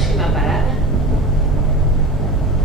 Próxima parada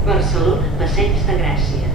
Barcelona, Passeig de Gràcia.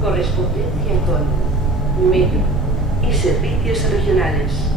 Correspondencia con metro y servicios regionales.